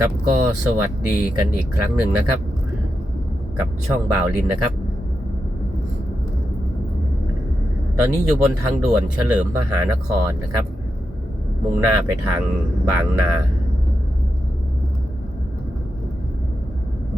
ครับก็สวัสดีกันอีกครั้งหนึ่งนะครับ กับช่องบ่าวลินนะครับ ตอนนี้อยู่บนทางด่วนเฉลิมมหานครนะครับ มุ่งหน้าไปทางบางนา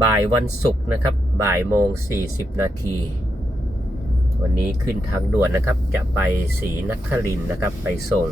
บ่ายวันศุกร์นะครับ บ่ายโมง40 นาที วันนี้ขึ้นทางด่วนนะครับ จะไปศรีนครินนะครับ ไปส่ง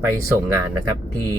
ไปส่งงานนะครับที่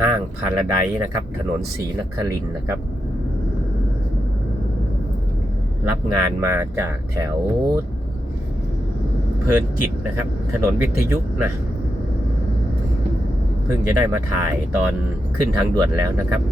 ห้างพาราไดซ์นะครับ ถนนศรีนครินนะครับ รับงานมาจากแถวเพลินจิตนะครับ ถนนวิทยุนะเพิ่งจะได้มาถ่ายตอนขึ้นทางด่วนแล้วนะครับ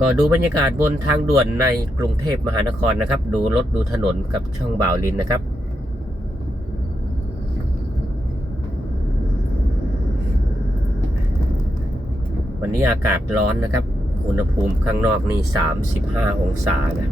ก็ดูบรรยากาศบนทางด่วนในกรุงเทพมหานครนะครับ ดูรถดูถนนกับช่องบ่าวลินนะครับ วันนี้อากาศร้อนนะครับ อุณหภูมิข้างนอกนี่35 องศานะ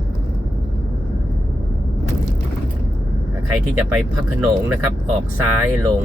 ใครที่จะไปพักขนงนะครับ ออกซ้ายลง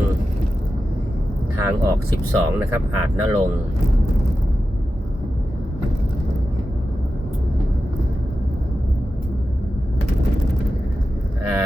ทางออก 12 นะครับ อาจนลง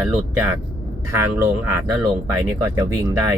หลุดจากทางลงอาจนะลงไปนี่ก็จะวิ่งได้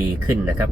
ดีขึ้นนะครับ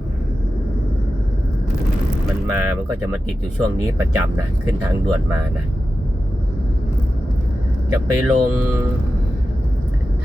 มันมา มันก็จะมาติดอยู่ช่วงนี้ประจำนะ ขึ้นทางด่วนมานะ จะไปลง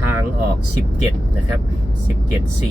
ทางออก 17 นะครับ 17C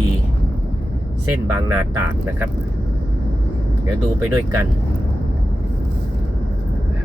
เส้นบางนาตราดนะครับ เดี๋ยวดูไปด้วยกัน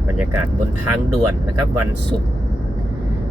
บรรยากาศบนทางด่วนนะครับ วันศุกร์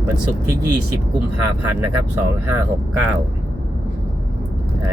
วันศุกร์ที่ 20 กุมภาพันธ์นะครับ 2569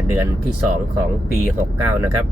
เดือนที่ 2 ของปี 69 นะครับ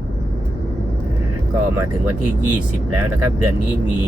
ก็มาถึงวันที่ 20 แล้วนะครับ เดือนนี้มี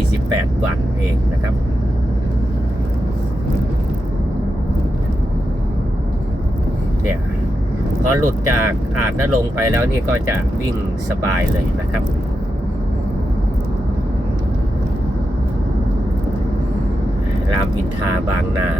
28 วันเองนะครับเนี่ยพอหลุดจากอาจนลงไปแล้วนี่ก็จะวิ่งสบายเลยนะครับรามอินทราบางนา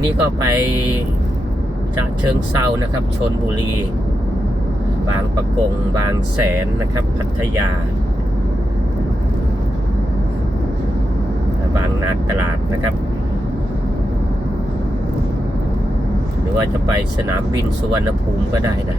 นนี้ก็ไปจะเชิงเซานะครับ ชนบุรี บางประกง บางแสนนะครับ พัทยา บางนาตลาดนะครับ หรือว่าจะไปสนามบินสุวรรณภูมิก็ได้นะ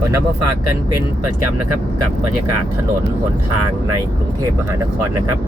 ก็นำมาฝากกันเป็นประจำนะครับ กับบรรยากาศถนนหนทางในกรุงเทพมหานครนะครับ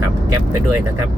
ขับแก๊ปไปด้วยนะครับ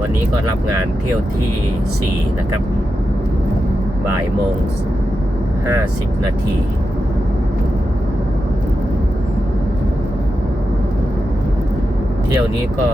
วันนี้ก็รับงานเที่ยวที่ 4 นะครับบ่ายโมง 50 นาทีเที่ยวนี้ก็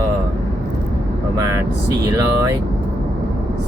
ประมาณ 400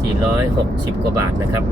460 กว่าบาทนะครับ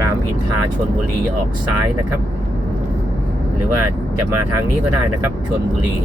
ราม อินทราชนบุรีออกซ้ายนะครับ หรือว่าจะมาทางนี้ก็ได้นะครับชนบุรี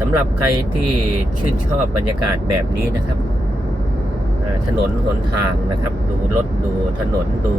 สำหรับใครที่ชื่นชอบบรรยากาศแบบนี้นะครับ ถนนหนทางนะครับ ดูรถดูถนนดู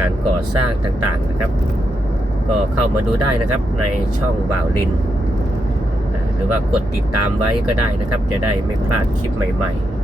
การก่อสร้างต่างๆนะครับ ก็เข้ามาดูได้นะครับในช่องบ่าวลิน หรือว่ากดติดตามไว้ก็ได้นะครับ จะได้ไม่พลาดคลิปใหม่ ๆ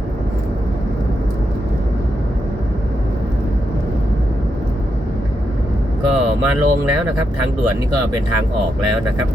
ก็มาลงแล้วนะครับ ทางด่วนนี่ก็เป็นทางออกแล้วนะครับ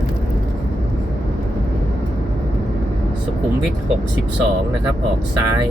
สุขุมวิท 62 นะครับ ออกซ้าย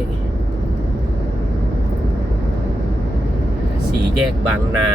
สี่แยกบางนา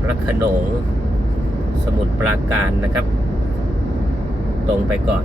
พระขนง สมุทรปราการนะครับ ตรงไปก่อน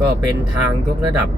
ก็เป็นทางยกระดับ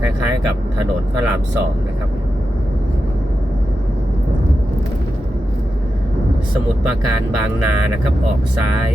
คล้ายๆกับถนนพระรามสองนะ สมุทรปราการบางนานะครับ ออกซ้าย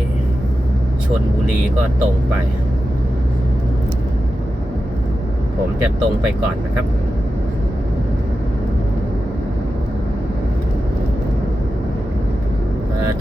ชนบุรีก็ตรงไป ผมจะตรงไปก่อนนะครับ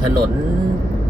ถนน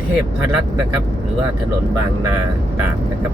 เทพพรัตน์นะครับ หรือว่าถนนบางนาตากนะครับ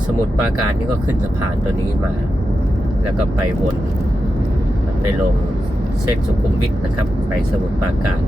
ส มุทรปราการนี่ก็ขึ้นสะพานตัวนี้มา แล้วก็ไปวน ไปลงเส้นสุขุมวิทนะครับ ไปสมุทรปราการ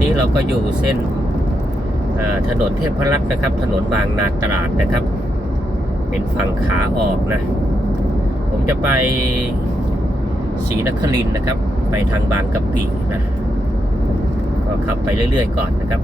นนี้เราก็อยู่เส้นถนนเทพรัตน์นะครับ ถนนบางนาตราดนะครับ เป็นฝั่งขาออกนะ ผมจะไปศรีนครินทร์นะครับ ไปทางบางกะปินะ ก็ขับไปเรื่อยๆก่อนนะครับ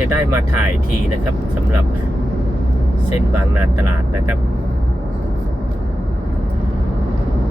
จะได้มาถ่ายทีนะครับสำหรับเส้นบางนาตลาดนะครับ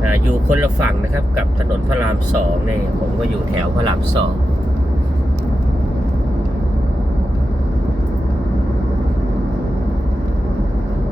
ออยู่คนละฝั่งนะครับกับถนนพระรามสองเนี่ยผมก็อยู่แถวพระรามสอง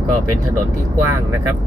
ก็เป็นถนนที่กว้างนะครับ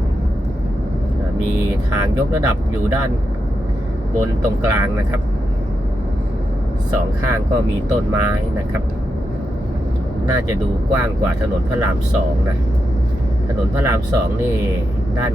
มีทางยกระดับอยู่ด้านบนตรงกลางนะครับ สองข้างก็มีต้นไม้นะครับ น่าจะดูกว้างกว่าถนนพระรามสองนะ ถนนพระรามสองนี่ด้าน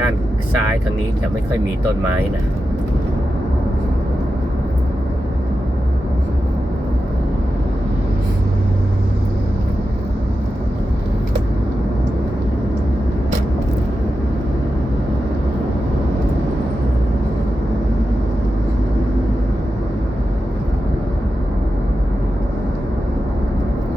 ด้านซ้ายทางนี้จะไม่ค่อยมีต้นไม้นะ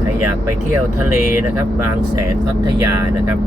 ใครอยากไป เที่ยวทะเลนะครับ บางแสนพัทยานะครับ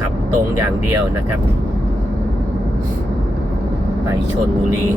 ขับตรงอย่างเดียวนะครับ ไปชนบุรี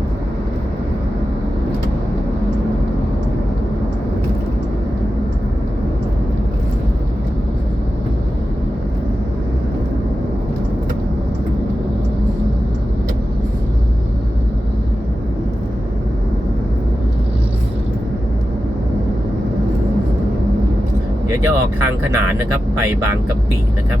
ดี๋ยวจะออกทางขนานนะครับ ไปบางกะปินะครับ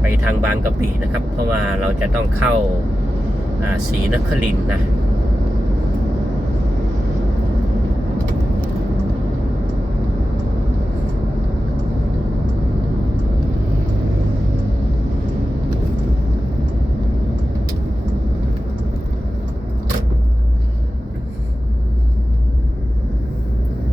ไปทางบางกะปินะครับ เพราะว่าเราจะต้องเข้าอ่าศรีนครินนะ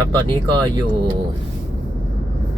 ครับตอนนี้ก็อยู่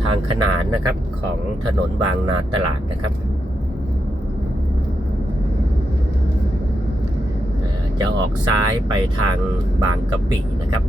ทางขนานนะครับของถนนบางนาตลาดนะครับ จะออกซ้ายไปทางบางกะปินะครับ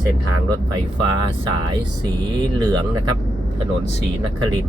เส้นทางรถไฟฟ้าสายสีเหลืองนะครับ ถนนสีนคริน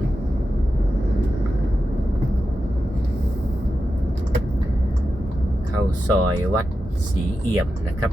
เข้าซอยวัดสีเอี่ยมนะครับ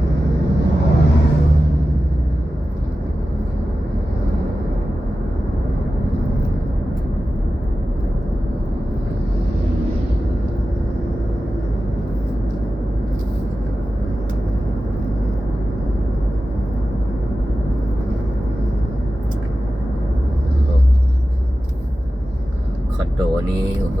นี่คอนโดนี้โอ้โห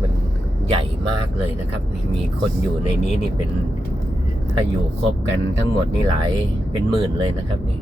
มันใหญ่มากเลยนะครับนี่มีคนอยู่ในนี้นี่เป็นถ้าอยู่ครบกันทั้งหมดนี่หลายเป็นหมื่นเลยนะครับนี่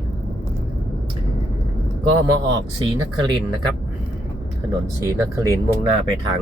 ก็มาออกสีนครินนะครับ ถนนสีนครินมุ่งหน้าไปทาง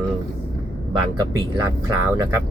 บางกะปิลาดพร้าวนะครับ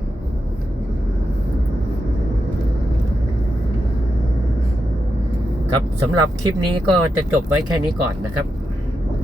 ครับสำหรับคลิปนี้ก็จะจบไว้แค่นี้ก่อนนะครับ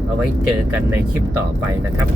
เอาไว้เจอกันในคลิปต่อไปนะครับ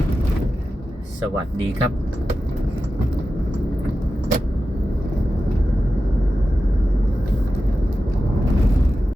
สวัสดีครับ